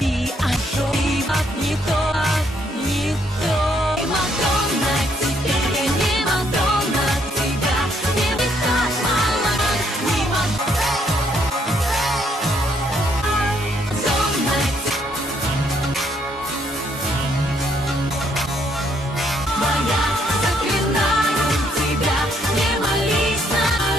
be adore.